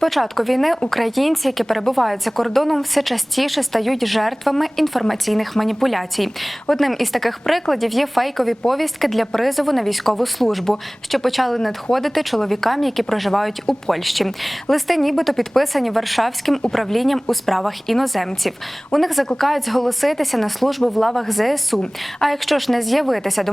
початку війни українці, які перебувають за кордоном, все частіше стають жертвами інформаційних маніпуляцій. Одним із таких прикладів є фейкові повістки для призову на військову службу, що почали надходити чоловікам, які проживають у Польщі. Листи, нібито підписані Варшавським управлінням у справах іноземців. У них закликають зголоситися на службу в лавах ЗСУ. А якщо ж не з'явитися до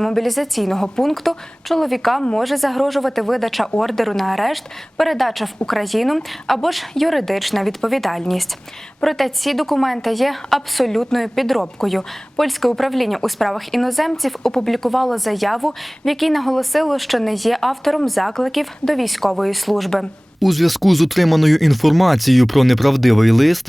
мобілізаційного пункту, чоловікам може загрожувати видача ордеру на арешт, передача в Україну або ж юридична відповідальність. Проте ці документи є абсолютною підробкою. Польське управління у справах іноземців опублікувало заяву, в якій наголосило, що не є автором закликів до військової служби. У зв'язку з отриманою інформацією про неправдивий лист,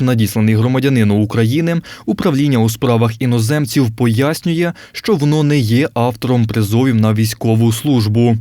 надісланий громадянину України, управління у справах іноземців пояснює, що воно не є автором призовів на військову службу.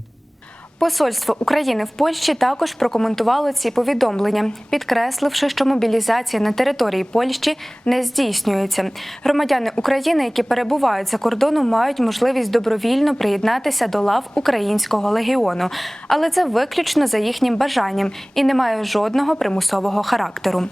Посольство України в Польщі також прокоментувало ці повідомлення, підкресливши, що мобілізація на території Польщі не здійснюється. Громадяни України, які перебувають за кордоном, мають можливість добровільно приєднатися до лав українського легіону, але це виключно за їхнім бажанням і не має жодного примусового характеру.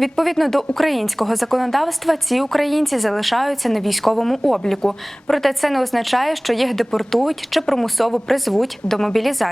Відповідно до українського законодавства, ці українці залишаються на військовому обліку. Проте це не означає, що їх депортують чи примусово призвуть до мобілізації.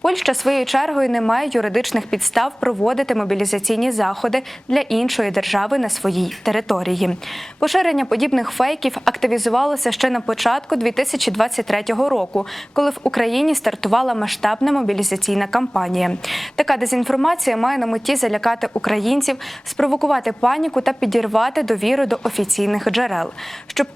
Польща своєю чергою не має юридичних підстав проводити мобілізаційні заходи для іншої держави на своїй території. Поширення подібних фейків активізувалося ще на початку 2023 року, коли в Україні стартувала масштабна мобілізаційна кампанія. Така дезінформація має на меті залякати українців, спровокувати паніку та підірвати довіру до офіційних джерел. Щоб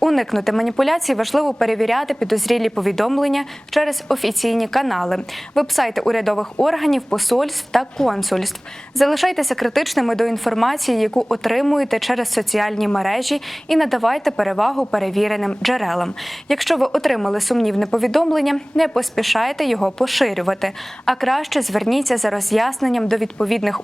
уникнути маніпуляцій, важливо перевіряти підозрілі повідомлення через офіційні канали, вебсайти урядових органів, посольств та консульств. Залишайтеся критичними до інформації, яку отримуєте через соціальні мережі, і надавайте перевагу перевіреним джерелам. Якщо ви отримали сумнівне повідомлення, не поспішайте його поширювати, а краще зверніться за роз'ясненням до відповідних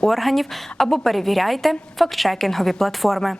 органів або перевіряйте фактчекінгові платформи.